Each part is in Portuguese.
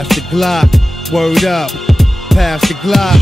Pass the Glock, word up. Pass the Glock.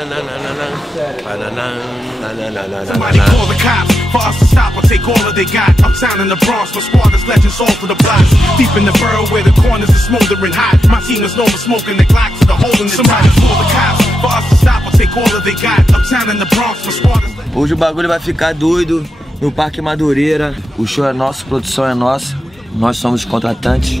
Somebody call the cops for us to stop or take all that they got. Uptown in the Bronx, my squad is legends all to the blocks. Deep in the borough where the corners are smoldering hot. My team is known for smoking the Glocks to the hole in the Somebody call the cops for us to stop or take all that they got. Uptown in the Bronx, my squad is Hoje o bagulho vai ficar doido no Parque Madureira. O show é nosso, a produção é nossa. Nós somos os contratantes.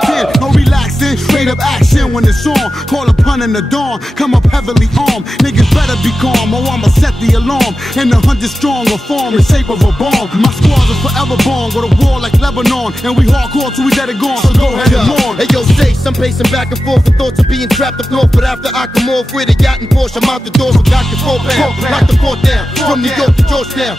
kid, no relaxing, straight up action when it's on. Call upon in the dawn, come up heavily armed. Niggas better be calm, or I'ma set the alarm. In the hundred strong, a form in shape of a bomb. My squads are forever born with a war like Lebanon, and we hardcore till we dead and gone. So go ahead and mourn. Hey yo, Stace, I'm pacing back and forth with thoughts of being trapped up north. But after I come off with a yacht and Porsche, I'm out the door, forgot the four pound. Knock the fourth down, from New York to Georgetown.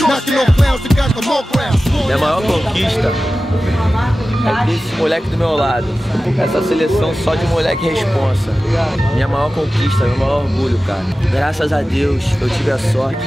Knocking off clowns that got the more ground. Minha maior conquista é ter esse moleque do meu lado. Essa seleção só de moleque responsa. Minha maior conquista, meu maior orgulho, cara. Graças a Deus eu tive a sorte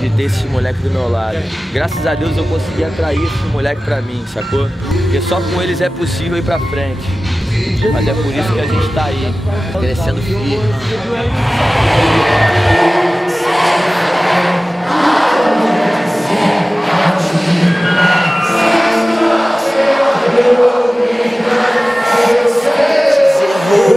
de ter esse moleque do meu lado. Graças a Deus eu consegui atrair esse moleque pra mim, sacou? Porque só com eles é possível ir pra frente. Mas é por isso que a gente tá aí, crescendo firme. errou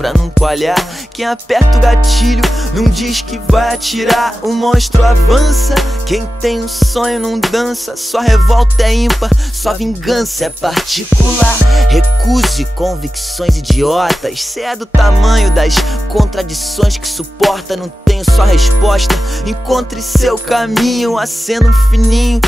pra não coalhar. Quem aperta o gatilho não diz que vai atirar. O monstro avança, quem tem um sonho não dança. Sua revolta é ímpar, sua vingança é particular. Recuse convicções idiotas. Cê é do tamanho das contradições que suporta. Não tenho só resposta. Encontre seu caminho, acenda um fininho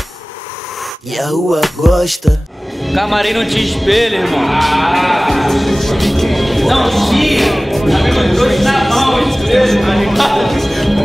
e a rua gosta. Camarim não te espelha, irmão. Não xia. Tá vendo dois na mão, espelho.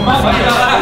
Vai pra lá.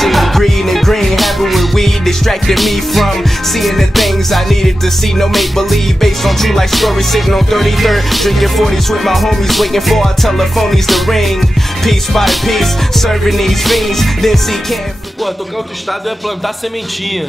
Seeing green and green happen with weed distracted me from seeing the things I needed to see. No make believe based on true life stories. Sitting on 33rd, drinking 40s with my homies, waiting for our telephonies to ring. Piece by piece, serving these fiends. Then see can Pô, tocar outro estado é plantar sementinha.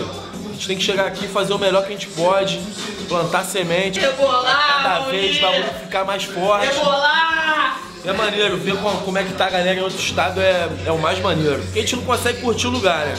A gente tem que chegar aqui e fazer o melhor que a gente pode, plantar semente, Rebolar, cada vez o bagulho ficar mais forte. Rebolar! É maneiro, ver como, como é que tá a galera em outro estado é, é o mais maneiro. Porque a gente não consegue curtir o lugar, né?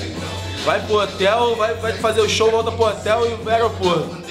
Vai pro hotel, vai, vai fazer o show, volta pro hotel e pro aeroporto.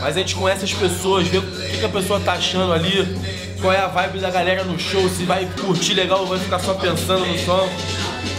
Mas a gente conhece as pessoas, vê o que, que a pessoa tá achando ali, qual é a vibe da galera no show, se vai curtir legal ou vai ficar só pensando no som.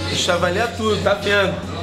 Deixa valer tudo, tá vendo?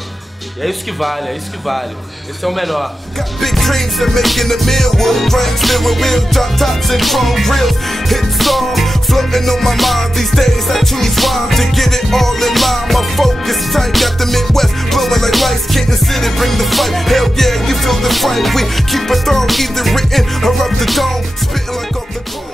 E é isso que vale, é isso que vale. Esse é o melhor. Got big dreams of making a meal with brains steering wheel, drop tops and chrome grills. Hit song floating on my mind these days. I choose rhyme to get it all in line. My focus tight, got the Midwest blowing like lights. Kitten City, bring the fight. Hell yeah, you feel the fright. We keep it thrown, either written or up the dome. Spitting like off the dome.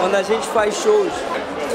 Quando a gente faz shows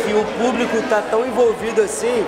que o público tá tão envolvido assim,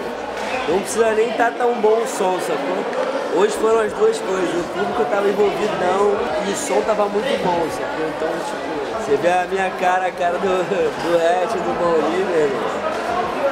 não precisa nem estar tá tão bom o som, sacou? Hoje foram as duas coisas, o público tava envolvido não e o som tava muito bom, sacou? Então, tipo, você vê a minha cara, a cara do, do Red, do Mauri, velho.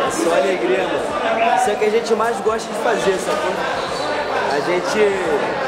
É só alegria, mano. Isso é o que a gente mais gosta de fazer, sacou? A gente.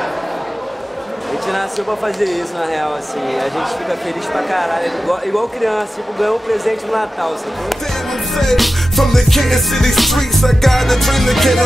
A gente nasceu pra fazer isso, na real, assim. A gente fica feliz pra caralho. Igual, igual criança, tipo, ganhou um presente no Natal, saved from the Kansas City streets. I got a can.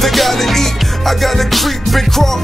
They gotta eat. I gotta creep and crawl